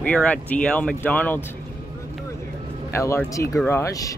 We are at DL MacDonald LRT Garage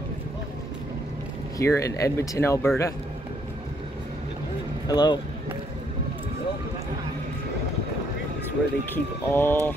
here in Edmonton, Alberta. Hello. It's where they keep all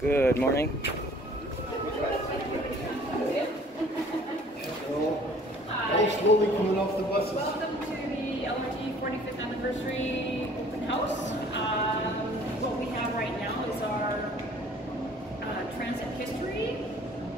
Good morning. All slowly coming off the buses. Welcome to the LRT 45th anniversary open house. Um, What we have right now is our uh, transit history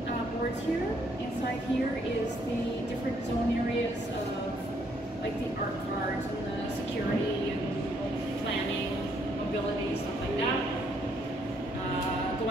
uh, boards here. Inside here is the different zone areas of like the art cards and the security and planning, mobility, stuff like that.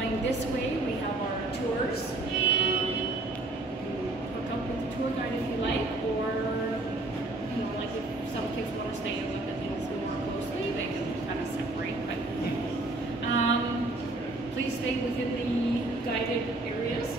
Going this way, we have our tours. You can hook up with the tour guide if you like, or, you know, like if some kids want to stay and look at things more closely, they can kind of separate, but, um, please stay within the guided areas.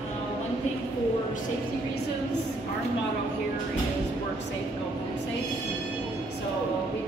Uh, one thing for safety reasons, our motto here is work safe, go home safe. So we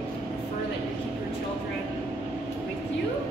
prefer that you keep your children with you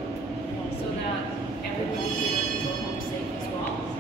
so that everybody here can go home safe as well.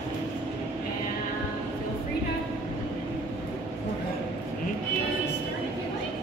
And feel free to start if you like.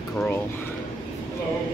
Holy mackerel. Um,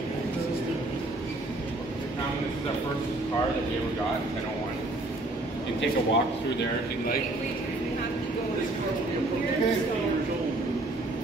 this is our first car that we ever got. I don't want. You can take a walk through there if you'd like.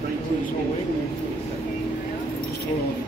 Nineteen so. Just hold on.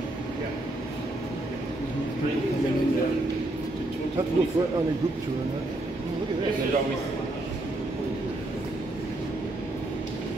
And Have to go for, on a group tour and that. Oh, Look at This this. is always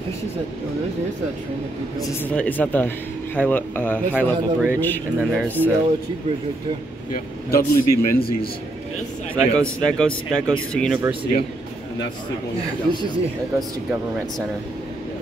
This is that, oh, there's, there's that train that they built. Is, this the, is that the high, le- uh, That's the high level bridge? And then there's the uh, LRT bridge right there. Yeah, Dudley B. Menzies. so that goes that goes that goes to university. And that's the one down. This is the, That goes to government center.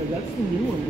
that's the new one,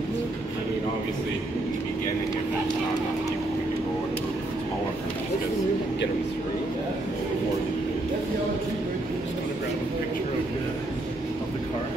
I mean, obviously, to begin it, if it's not enough people, we can go and smaller groups just get them through. Or? That's the LRT. Just gonna grab a picture of the, of the car.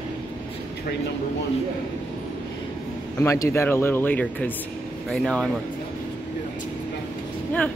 Train number one. I might do that a little later because right now I'm. A, yeah.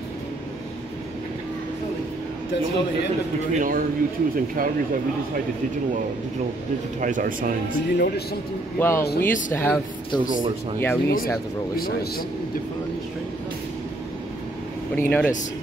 That's The how only they end up difference between our U2s and Calgary is that we decided to digital, uh, digital, digitize our signs. Did you notice something? you Well, notice we used to have those roller signs. Yeah, we You used to have the roller signs. something different on these trains? What do you notice? These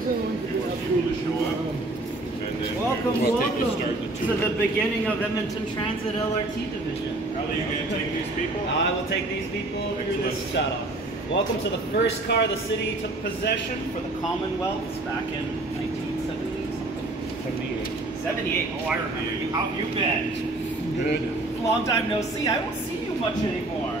are the ones, these are the ones that we have to, Welcome, welcome to the beginning of Edmonton Transit LRT division. How are you going to take these people? I will take these people through this shuttle. Welcome to the first car the city took possession for the Commonwealth back in 1970 something. 78. 78. Oh, I remember you. How have you been? Good. Long time no see. I don't see you much anymore.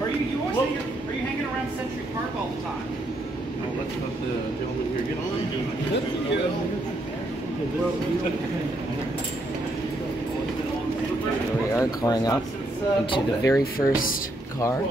Are you? You you're, are you hanging around Century Park all the time? Oh, let's let the gentleman here get on. We are going up into the very first car.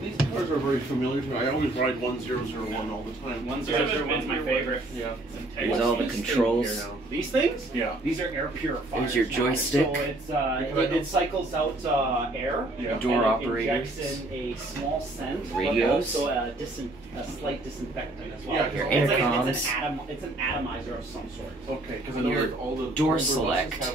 Well, these, these cars are very familiar to me. I always ride 1001 all the time. One zero zero one's my favorite. Yeah. Here's all the controls. These things? Yeah. These are air purifiers. There's your joystick. So it's uh, it, it cycles out uh, air. Yeah. Door and it operators. Injects in a small scent, Radios. but also a, disin- a slight disinfectant as well. Yeah, your it's, like- intercoms. it's, an atom, it's an atomizer of some sort. Okay, because I know Your all the door select. have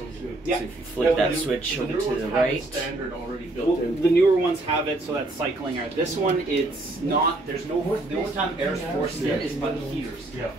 them too. Yeah. So if you flip that new- switch over newer to ones the have right, standard already built Well, in. the newer ones have it so that's cycling air. This one, it's not. There's no. The only time air's forced in is by the heaters. Yeah.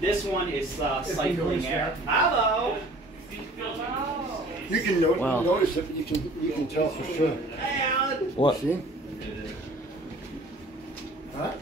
This one is uh, cycling air. Hello. You can no- Wow. notice it, but you can, you can tell for sure. what? See? Huh?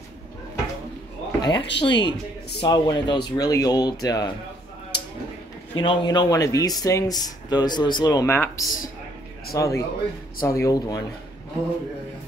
I actually saw one of those really old, uh, you know, you know, one of these things, those those little maps. Saw the saw the old one. Oh, yeah, yeah, yeah.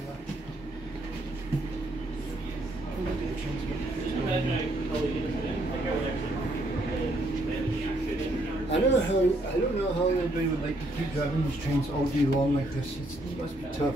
I don't know how I don't know how anybody would like to keep driving these trains all day long like this. It's, it must be tough.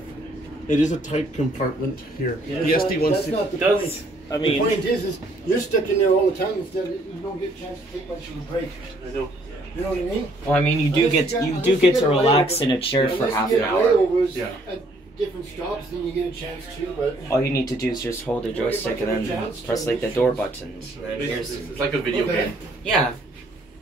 It is a tight compartment here. Yeah, the that's SD not- That's not 160. the Does- point. I mean- the point is, is you're stuck in there all the time instead. You don't get a chance to take much of a break. I know. You know what I mean? Well, I mean, you do Unless get got- you unless do get to relax layover- in a chair for half you an hour. layovers Yeah. At different stops, then you get a chance to. But All you need to do is just hold the joystick and then press like the door buttons. It's, it's like a video Okay. game. yeah.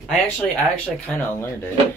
I actually I actually kind of learned it.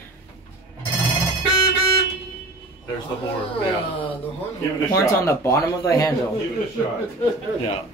There's the horn. Yeah. Ah, the horn. Give it a horn's shot. on the bottom of the handle. Give it a shot. Yeah.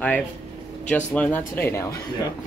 I've just learned that today now. Yeah.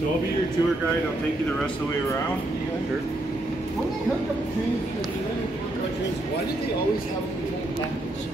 So I'll be your tour guide. I'll take you the rest of the way around. Sure. When they hook up trains, like, the running hook up trains, why did they always have them going backwards?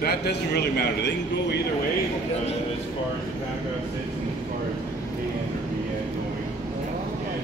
That doesn't really matter. They can go either way uh, as far as the background sits and as far as A end or B end going.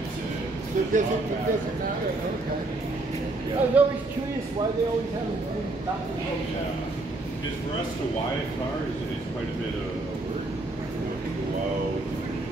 It's, uh, So it doesn't, it doesn't matter. Okay. I was always curious why they always have them going backwards the time. Because for us to wire cars, it's quite a bit of a work. You have to go out.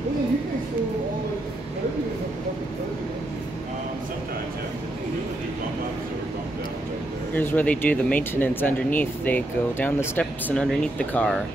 Well, then you guys go all the way to 30 or something, 30. Um, sometimes, yeah. We bump ups or bump downs. Here's where they do the maintenance underneath. They go down the steps and underneath the car.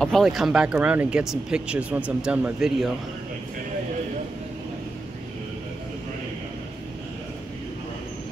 I'll probably come back around and get some pictures once I'm done my video.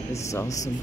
This is awesome.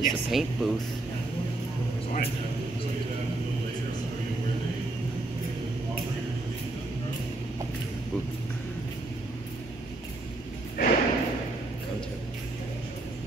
There's a paint. Booth. Contact.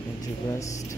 Contact rest.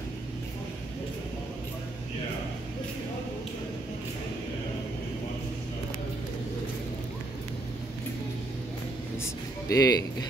It's big.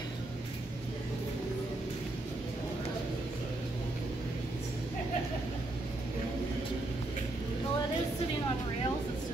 Well, it is sitting on rails, it's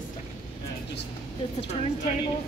just, it's a turntable,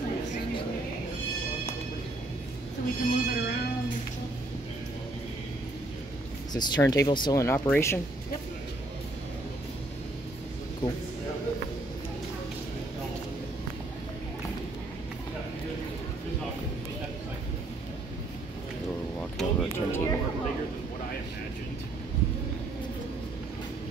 so we can move it around. Is this turntable still in operation? Yep. Cool. We're walking over a turntable. bigger than what I imagined.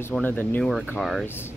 There's one of the newer cars.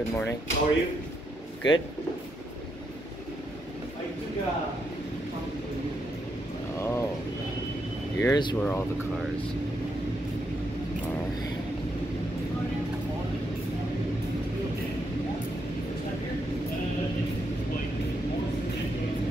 Good morning. How are you? Good? I took, uh, Oh. Here's where all the cars are.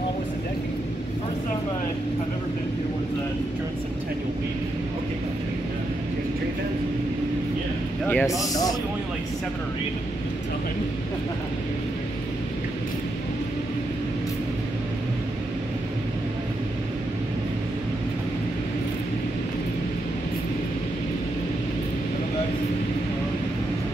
almost a decade. First time I, I've ever been here was uh, during Centennial Week. Okay. You guys are train fans? Yeah. Yes. Probably only like seven or eight time.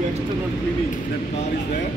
External cleaning. That car is there,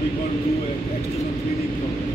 we going to do an external cleaning for it.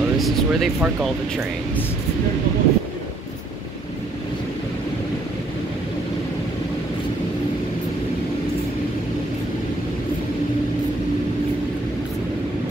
Oh, this is where park all the trains.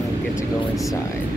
I'll get to go inside.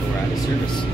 Door out of service.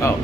Oh,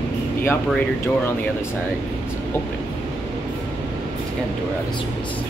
the operator door on the other side is open. And door out of service.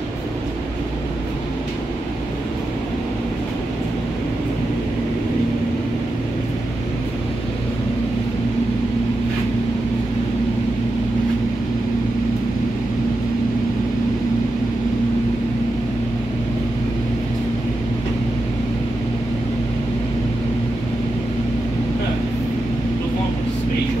Those long for spatial.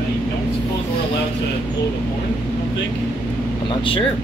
I don't suppose we're allowed to blow the horn, I don't think. I'm not sure.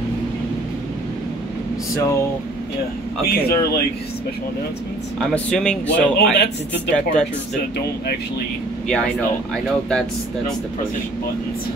So, Yeah. Okay. These are like special announcements. I'm assuming. What? So oh, I- that's the that- departures that's the- that don't actually. Yeah, I know. that. I know that's that's don't the press push. any buttons.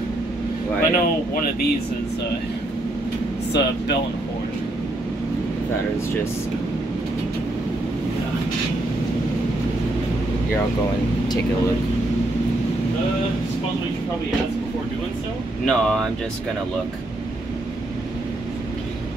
Right. I know one of these is uh, it's a bell and horn. That is just. Yeah. Here, I'll go and take a look. Uh, suppose we should probably ask before doing so. No, I'm just gonna look.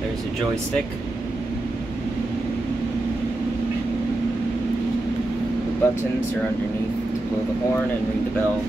There's a joystick. The buttons are underneath to blow the horn and ring the bell.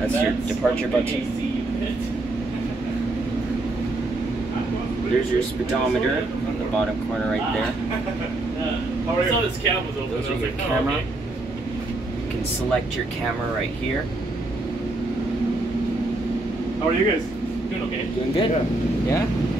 That's, your departure button. AC unit. There's your speedometer on the bottom corner right there. Uh, I saw this cab was open. Those I are was your like, camera. okay. You can select your camera right here. How are you guys? Doing okay. Doing good? Yeah? You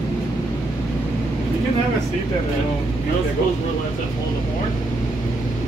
can have a seat and you know. I don't suppose we're allowed to blow the horn.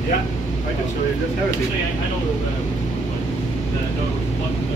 Yeah, I can show you. Just have a Actually, seat. I, I know the the no what the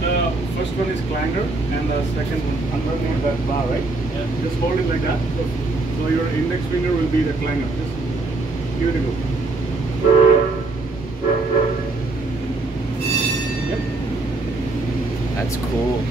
The first one is clanger, and the second one underneath that bar, right? yeah. Just hold it like that. So your index finger will be the clanger. Just give it a go. Yep. That's cool.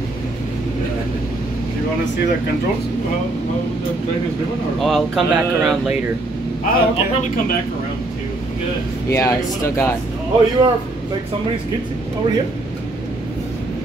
Do you want to see the controls? How, how the train is driven, or? Oh, I'll come back Uh, around later. Ah, I'll, okay. I'll probably come back around too. Good. Yeah, See I still got- Oh, you are like somebody's kids over here?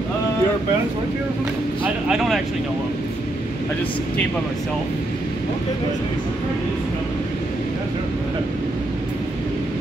Uh, Your parents work here or something? I, don't- I don't actually know him. I just came by myself. Okay, that's nice.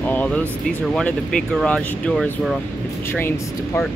Oh, those these are one of the big garage doors where the trains depart.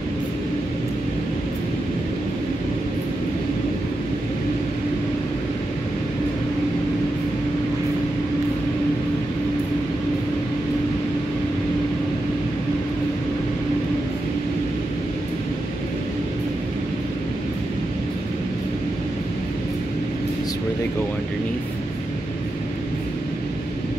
This is where they go underneath.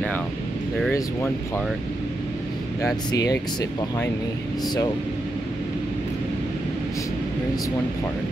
Now, there is one part That's the exit behind me. So there's one part.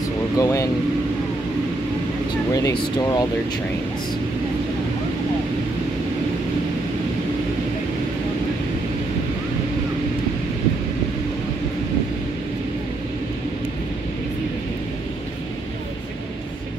So we'll go in to where they store all their trains.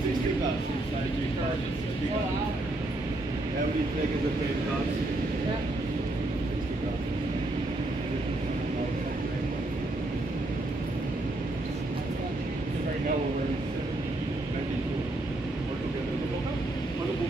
Sixty bucks. Inside three cars, sixty bucks. Every ticket is a paid cost. Sixty bucks. Right now we're in Ninety-two. Work together.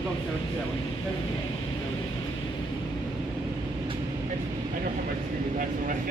On the book of seventy-seven. I don't have my screen back so right.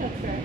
That's right.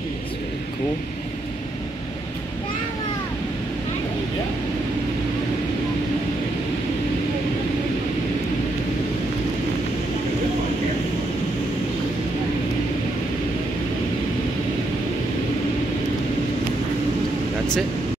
It's really cool.